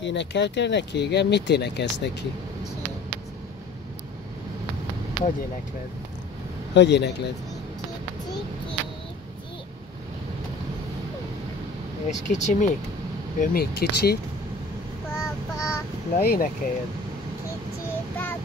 Énekeltél neki? Igen? Mit énekelsz neki? Hogy énekled? Hogy énekled? És kicsi mi? Ő mi? Kicsi? Papa, Na énekeljed! kicsi papa,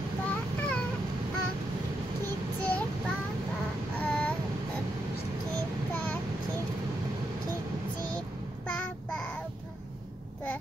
ah, ah, kicsi papa, ah, ah, kicsi pa- ki- kicsi papa, papa,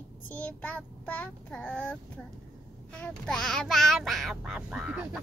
kicsi papa, papa, papa, papa, papa, papa.